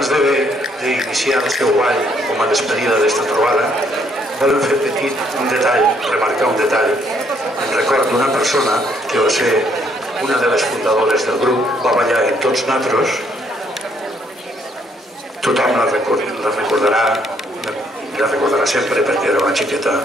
abans d'iniciar el seu ball com a despedida d'esta trobada, volem fer petit un detall, remarcar un detall, en record d'una persona que va ser una de les fundadores del grup, va ballar en tots nosaltres, tothom la, record, la recordarà la recordarà sempre perquè era una xiqueta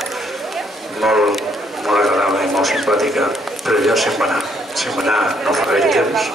molt, molt agradable i molt simpàtica, però ella se'n va anar, se'n va anar no fa gaire temps,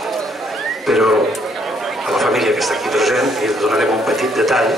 però a la família que està aquí present i donarem un petit detall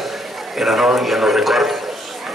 en honor i en el record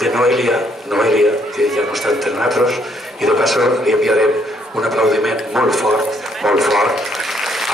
de Noelia, Noelia, que ja no està entre nosaltres, i de passo li enviarem un aplaudiment molt fort, molt fort,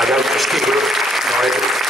allà al testícul, Noelia.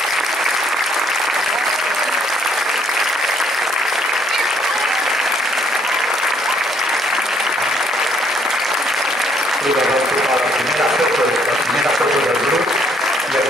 y la primera la primera foto del grupo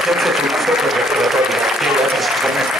y entonces una foto recordatoria que era precisamente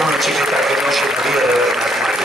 una chiquita que no se podía de ver más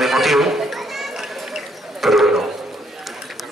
moment emotiu, però bueno,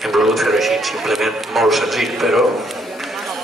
hem volgut fer així, simplement molt senzill, però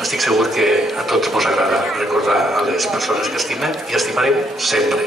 estic segur que a tots ens agrada recordar a les persones que estimem i estimarem sempre.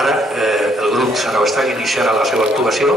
Ara eh, el grup Sant Abastall iniciarà la seva actuació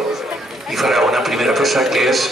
i farà una primera peça que és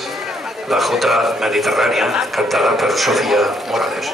la Jota Mediterrània cantada per Sofia Morales.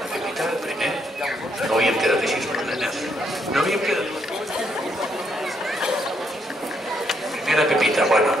La Pepita, primer, no havíem quedat així. No havíem quedat primera Pepita, bueno,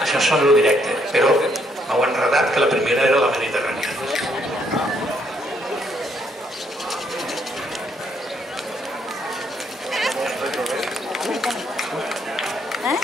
això són el directe, però m'heu enredat que la primera era la Mediterrània. Eh?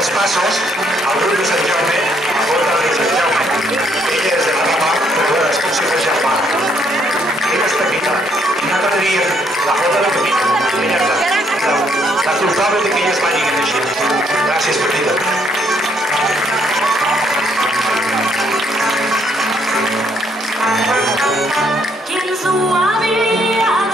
els passos al grup de Sant Jaume, a la porta de Sant Jaume. Ella és de la Roma, però és com si fos germà. Ella és petita, i no t'ha la porta de petita. Ella és la, la culpable de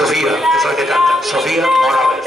Sofia, és la que canta. Sofia Morales.